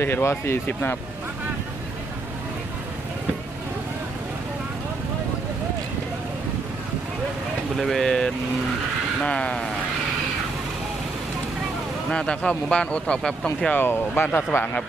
ฏิเหตุว่า 40 นะครับบริเวณหน้า หน้าทางเข้าหมู่บ้านโอท็อปครับท่องเที่ยวบ้านท่าสว่างครับ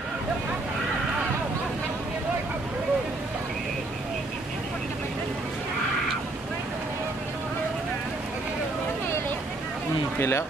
อืมปิดแล้ว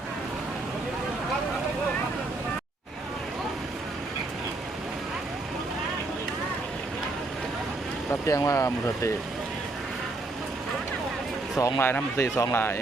รับแจ้งว่าหมุสติสองลายนะหมุสติสองลาย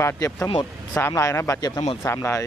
บาดเจ็บทั้งหมดสามลายนะบาดเจ็บทั้งหมดสามลาย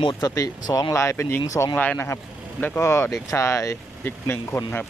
หมดสติสองลายเป็นหญิงสองลายนะครับ แล้วก็เด็กชายอีกหนึ่งคนครับ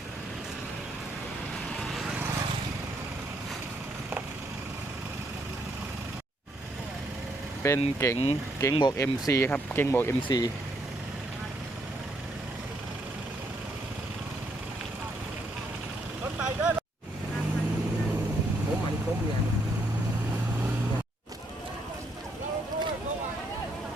เป็นเก๋งเก๋งบวก MC ครับ เก๋งบวก MC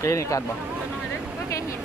เจ๊ในการบอก ก็แกเห็น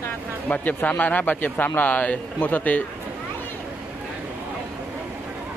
ตาทาง บาดเจ็บสามรายนะครับบาดเจ็บสามรายหมดสติ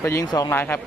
ไปยิงสองรายครับ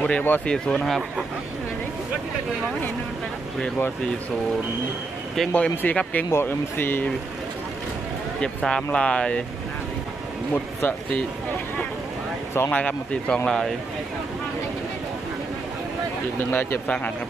บุรีบอสี่ศูนย์ครับมองไม่เห็นมันไปแล้วบุรีบอสี่ศูนย์เก่งบอกเอ็มซีครับ เก่งบอกเอ็มซีเจ็บสามราย หมดสติสองรายครับ หมดสติสองราย อีกหนึ่งรายเจ็บสาหัสครับ